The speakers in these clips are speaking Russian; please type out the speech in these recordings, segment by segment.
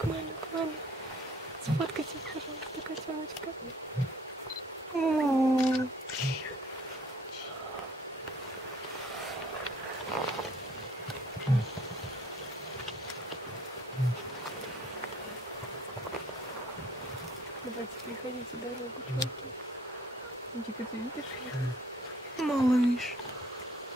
к маме, к маме. Сфоткайтесь, пожалуйста, котеночка. Давайте переходите дорогу, чуваки. Дика, ты видишь ее? Малыш.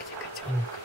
Где котенок?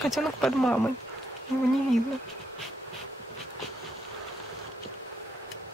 Котенок под мамой. Его не видно.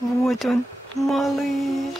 Вот он, малыш.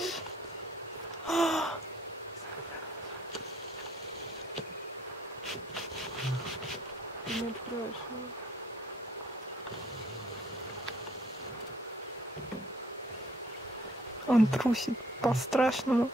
Он трусит по-страшному.